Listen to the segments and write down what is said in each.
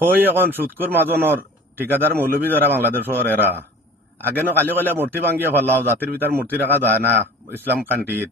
হই এখন সুৎকুর মাজনৰ ঠিকাদার মৌলবী যারা বাংলাদেশর এরা আগে নো কালি কলে মূর্তি ভাঙ্গিয়ে ফেলাও জাতির ভিতর মূর্তি রাখা যায় না ইসলাম কান্ট্রিত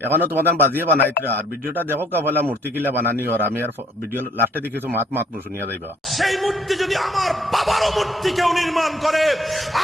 এখনও তোমাদের বাজিয়ে বানাইতরা আর ভিডিওটা দেখো কাফলা মূর্তি কিলা বানানি ওর আমি আর ভিডিও লাস্টে দেখিছো, মাত মাত শুনিয়া যাইবা। সেই মূর্তি যদি আমার বাবারও মূর্তি কেউ নির্মাণ করে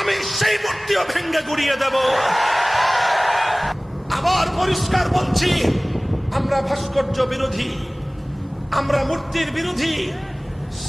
আমি সেই মূর্তিও ভেঙ্গে গুড়িয়ে দেব। আবার পরিষ্কার বলছি আমরা ভাস্কর্য বিরোধী। আমরা মূর্তির বিরোধী।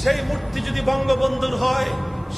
সেই মূর্তি যদি বঙ্গবন্ধুর হয়,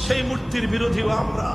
সেই মূর্তির বিরোধীও আমরা।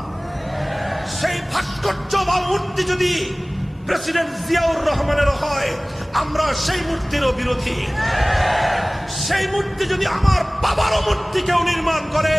সেই ভাস্কর্য বা মূর্তি যদি প্রেসিডেন্ট জিয়াউর রহমানের হয়, আমরা সেই মূর্তিরও বিরোধী। সেই মূর্তি যদি আমার বাবারও মূর্তি কেউ নির্মাণ করে,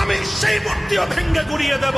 আমি সেই মূর্তিও ভেঙ্গে গুড়িয়ে দেব।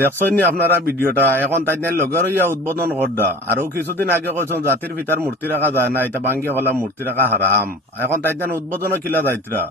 দেখছেন আপনারা ভিডিওটা? এখন তাই লগের ইয়া উদ্বোধন করদা আরও কিছুদিন আগে কইছেন জাতির ভিতর মূর্তি রাখা যায় না এটা ভাঙ্গিয়ে ফেলা মূর্তি রাখা হারাম এখন তাই উদ্বোধন কিলা যাইতরা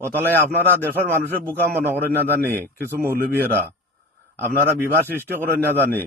ওতলে আপনারা দেশের মানুষের বুকা মনে করেন না জানি, কিছু মৌলবীরা আপনারা বিবাহ সৃষ্টি করেন না জানি।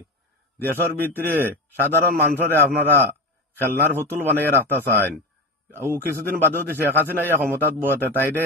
দেশের ভিতরে সাধারণ মানুষরে আপনারা খেলনার পুতুল বানাইয়া রাখতে চান। ও কিছুদিন বাদেও দিছে শেখ হাসিনা ইয়া ক্ষমতাত বহাতে, তাইরে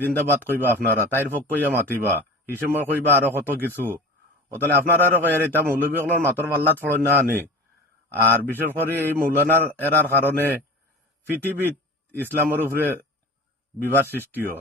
জিন্দাবাদ কইবা আপনারা তাইর পক্ষ ইয়া মাতিবা, এই সময় কইবা আরও কত কিছু। ওতালে আপনারা আরও কয়ার এটা মৌলবীসকলের মাতর পাল্লাত ফলন না আনি। আর বিশেষ করে এই মৌলানার এরার কারণে পৃথিবীত ইসলামের উপরে বিবাদ সৃষ্টি হয়।